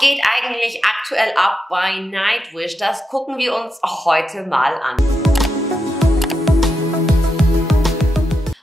geht eigentlich aktuell ab bei Nightwish? Das gucken wir uns heute mal an.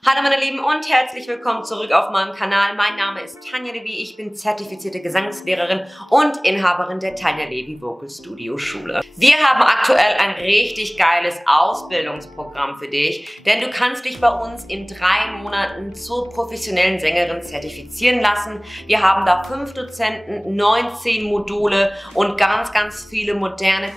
Hallo meine Lieben und herzlich willkommen zurück auf meinem Kanal. Mein Name ist Tanja Levi, ich bin zertifizierte Gesangslehrerin und Inhaberin der Tanja Levi Vocal Studio Schule. Wir haben aktuell ein richtig geiles Ausbildungsprogramm für dich, denn du kannst dich bei uns in drei Monaten zur professionellen Sängerin zertifizieren lassen. Wir haben da fünf Dozenten, 19 Module und ganz, ganz viele moderne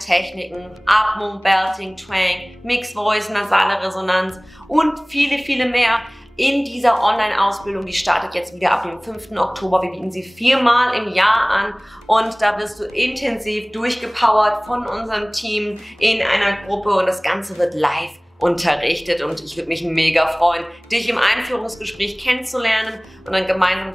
Techniken, Atmung, Belting, Twang, Mixed Voice, nasale Resonanz und viele, viele mehr in dieser Online-Ausbildung. Die startet jetzt wieder ab dem 5. Oktober. Wir bieten sie viermal im Jahr an und da wirst du intensiv durchgepowert von unserem Team in einer Gruppe und das Ganze wird live unterrichtet und ich würde mich mega freuen, dich im Einführungsgespräch kennenzulernen und dann gemeinsam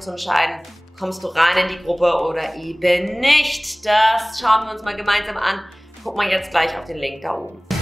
zu entscheiden, kommst du rein in die Gruppe oder eben nicht. Das schauen wir uns mal gemeinsam an. Guck mal jetzt gleich auf den Link da oben.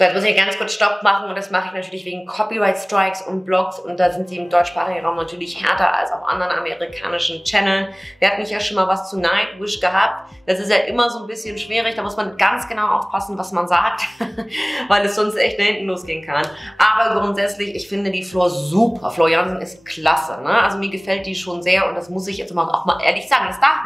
Jetzt muss ich ganz kurz Stopp machen und das mache ich natürlich wegen Copyright Strikes und Blogs und da sind sie im deutschsprachigen Raum natürlich härter als auf anderen amerikanischen Channeln. Wir hatten ja schon mal was zu Nightwish gehabt. Das ist ja immer so ein bisschen schwierig, da muss man ganz genau aufpassen, was man sagt, weil es sonst echt nach hinten losgehen kann. Aber grundsätzlich, ich finde die Flor super. Flor Jansen ist klasse. Ne? Also mir gefällt die schon sehr und das muss ich jetzt mal auch mal ehrlich sagen, das darf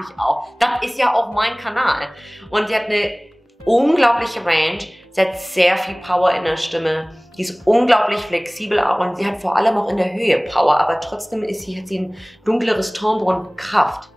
ich auch. Das ist ja auch mein Kanal. Und die hat eine unglaubliche Range Sie hat sehr viel Power in der Stimme. Die ist unglaublich flexibel auch und sie hat vor allem auch in der Höhe Power, aber trotzdem ist sie, hat sie ein dunkleres Timbre und Kraft.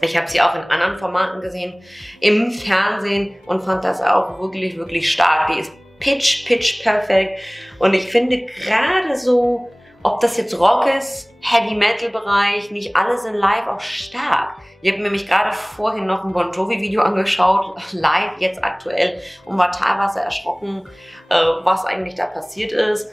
Ich habe sie auch in anderen Formaten gesehen, im Fernsehen und fand das auch wirklich, wirklich stark. Die ist pitch, pitch perfekt und ich finde gerade so, ob das jetzt Rock ist, Heavy Metal Bereich, nicht alle sind live auch stark. Ich habe mir nämlich gerade vorhin noch ein Bon Jovi Video angeschaut, live jetzt aktuell, und war teilweise erschrocken, äh, was eigentlich da passiert ist.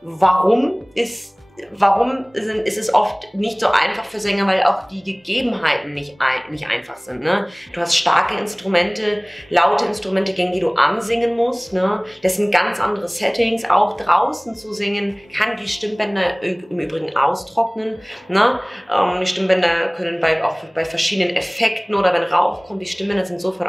Warum ist warum sind, ist es oft nicht so einfach für Sänger, weil auch die Gegebenheiten nicht, ein, nicht einfach sind. Ne? Du hast starke Instrumente, laute Instrumente, gegen die du ansingen musst. Ne? Das sind ganz andere Settings. Auch draußen zu singen kann die Stimmbänder im Übrigen austrocknen. Ne? Ähm, die Stimmbänder können bei, auch bei verschiedenen Effekten oder wenn Rauch kommt, die Stimmbänder sind sofort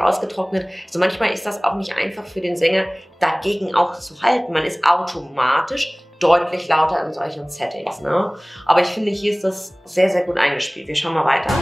ausgetrocknet. Also manchmal ist das auch nicht einfach für den Sänger, dagegen auch zu halten. Man ist automatisch deutlich lauter in solchen Settings. Ne? Aber ich finde, hier ist das sehr, sehr gut eingespielt. Wir schauen mal weiter.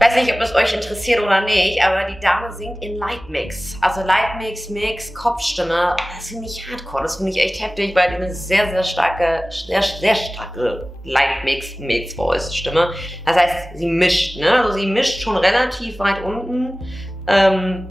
Weiß nicht, ob es euch interessiert oder nicht, aber die Dame singt in Lightmix. Also Lightmix, Mix, Kopfstimme. Das finde ich hardcore. Das finde ich echt heftig, weil die eine sehr, sehr starke, sehr, sehr starke Lightmix, Mix Voice Stimme. Das heißt, sie mischt, ne? Also sie mischt schon relativ weit unten. Ähm,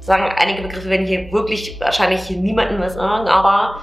sagen einige Begriffe werden hier wirklich wahrscheinlich hier niemandem was sagen, aber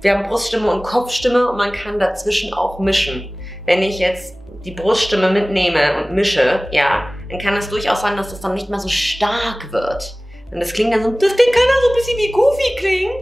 wir haben Bruststimme und Kopfstimme und man kann dazwischen auch mischen. Wenn ich jetzt die Bruststimme mitnehme und mische, ja, dann kann es durchaus sein, dass das dann nicht mehr so stark wird. Und das klingt dann so, das Ding kann dann so ein bisschen wie Goofy klingen.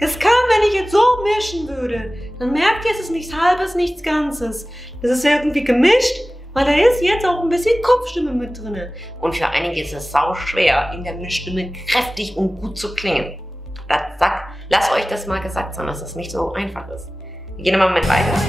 Das kann, wenn ich jetzt so mischen würde, dann merkt ihr, es ist nichts Halbes, nichts Ganzes. Das ist irgendwie gemischt, weil da ist jetzt auch ein bisschen Kopfstimme mit drin. Und für einige ist es sau schwer, in der Mischstimme kräftig und gut zu klingen. Das sagt, lasst euch das mal gesagt sein, dass das nicht so einfach ist. Wir gehen mal mit weiter.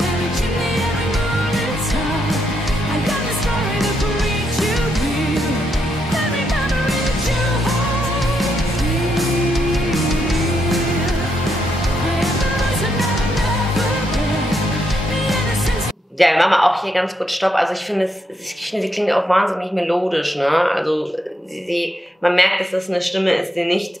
Ja, wir machen auch hier ganz kurz Stopp. Also ich finde, ich finde, sie klingt auch wahnsinnig melodisch. Ne? Also sie, sie, man merkt, dass das eine Stimme ist, die nicht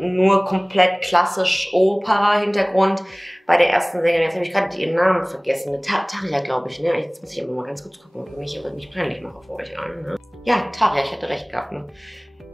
nur komplett klassisch Opera-Hintergrund. Bei der ersten Sängerin, jetzt habe ich gerade ihren Namen vergessen, eine Taria, glaube ich. Ne? Jetzt muss ich aber mal ganz kurz gucken, ob ich mich nicht peinlich mache vor euch allen. Ne? Ja, Taria, ich hatte recht gehabt. Ne?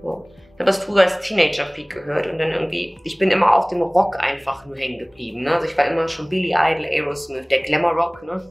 So. Ich habe das früher als Teenager viel gehört und dann irgendwie, ich bin immer auf dem Rock einfach nur hängen geblieben. Ne? Also ich war immer schon Billy Idol, Aerosmith, der Glamour Rock, ne?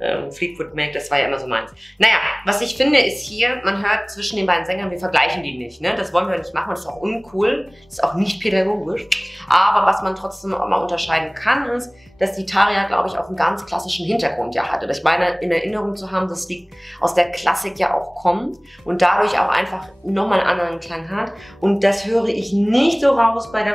Ähm, Fleetwood Mac, das war ja immer so meins. Naja, was ich finde ist hier, man hört zwischen den beiden Sängern, wir vergleichen die nicht. Ne? Das wollen wir nicht machen, das ist auch uncool, das ist auch nicht pädagogisch. Aber was man trotzdem auch mal unterscheiden kann, ist, dass die Taria, glaube ich, auch einen ganz klassischen Hintergrund ja hatte. Ich meine, in Erinnerung zu haben, dass die aus der Klassik ja auch kommt und dadurch auch einfach nochmal einen anderen Klang hat. Und das höre ich nicht so raus bei der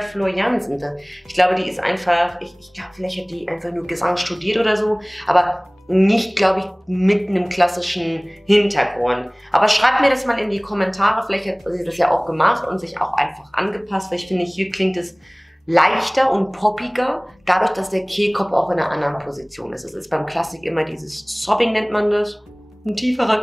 Floriansen. Ich glaube, die ist einfach, ich, ich glaube, vielleicht hat die einfach nur Gesang studiert oder so, aber nicht, glaube ich, mit einem klassischen Hintergrund. Aber schreibt mir das mal in die Kommentare. Vielleicht hat sie das ja auch gemacht und sich auch einfach angepasst, weil ich finde, hier klingt es leichter und poppiger, dadurch, dass der Kehlkopf auch in einer anderen Position ist. Es ist beim Klassik immer dieses Sobbing nennt man das. Ein tieferer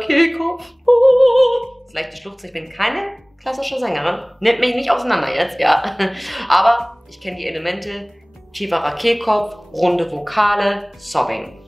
Kehlkopf. Oh, das leichte Schluchzen. Ich bin keine klassische Sängerin. Nimmt mich nicht auseinander jetzt, ja. Aber ich kenne die Elemente. Tieferer Kehlkopf, runde Vokale, Sobbing.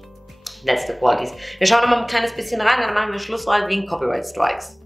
Letzte Qualities. Wir schauen nochmal ein kleines bisschen rein, dann machen wir Schlusswahl wegen Copyright Strikes.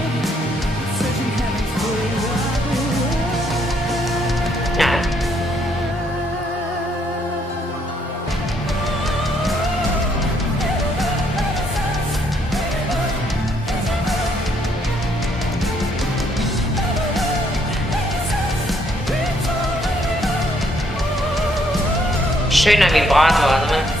schöner Vibrator. Das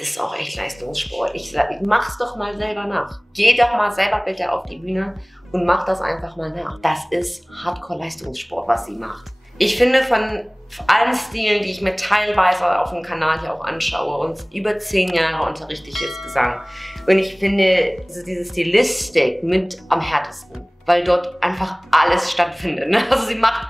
ist auch echt Leistungssport. Ich sag, mach's doch mal selber nach. Geh doch mal selber bitte auf die Bühne und mach das einfach mal nach. Das ist Hardcore-Leistungssport, was sie macht. Ich finde von allen Stilen, die ich mir teilweise auf dem Kanal hier auch anschaue und über zehn Jahre unterrichte ich jetzt Gesang. Und ich finde diese Stilistik mit am härtesten, weil dort einfach alles stattfindet. Ne? Also sie macht,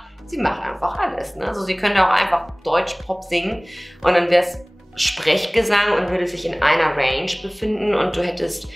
sie macht einfach alles. Ne? Also sie könnte auch einfach Deutsch-Pop singen und dann wäre es Sprechgesang und würde sich in einer Range befinden und du hättest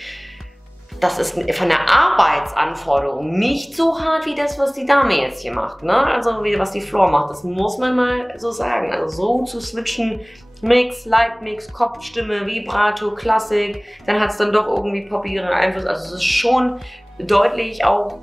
das ist von der Arbeitsanforderung nicht so hart wie das, was die Dame jetzt hier macht. Ne? Also wie was die Floor macht. Das muss man mal so sagen. Also so zu switchen, Mix, Light Mix, Kopfstimme, Vibrato, Klassik, dann hat es dann doch irgendwie poppigeren Einfluss. Also es ist schon deutlich auch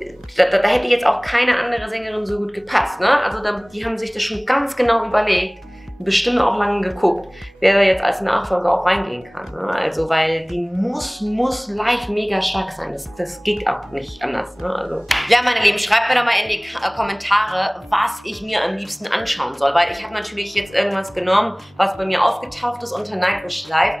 da, da, hätte jetzt auch keine andere Sängerin so gut gepasst. Ne? Also da, die haben sich das schon ganz genau überlegt bestimmt auch lange geguckt, wer da jetzt als Nachfolger auch reingehen kann. Ne? Also, weil die muss, muss live mega stark sein. Das, das geht auch nicht anders. Ne? Also. Ja, meine Lieben, schreibt mir doch mal in die äh, Kommentare, was ich mir am liebsten anschauen soll. Weil ich habe natürlich jetzt irgendwas genommen, was bei mir aufgetaucht ist unter Nightwish Live.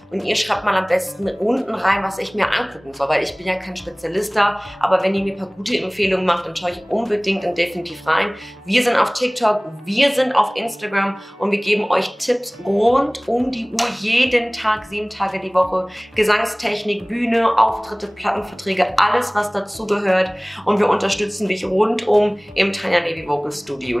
Und ihr schreibt mal am besten unten rein, was ich mir angucken soll. Weil ich bin ja kein Spezialist da. Aber wenn ihr mir ein paar gute Empfehlungen macht, dann schaue ich unbedingt und definitiv rein. Wir sind auf TikTok, wir sind auf Instagram und wir geben geben euch Tipps rund um die Uhr, jeden Tag, sieben Tage die Woche. Gesangstechnik, Bühne, Auftritte, Plattenverträge, alles was dazugehört. Und wir unterstützen dich rundum im Tanya Levy Vocal Studio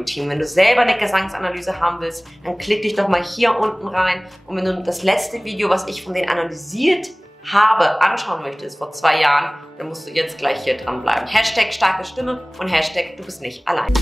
Team. Wenn du selber eine Gesangsanalyse haben willst, dann klick dich doch mal hier unten rein. Und wenn du das letzte Video, was ich von denen analysiert habe, anschauen möchtest vor zwei Jahren, dann musst du jetzt gleich hier dranbleiben. Hashtag starke Stimme und Hashtag du bist nicht allein.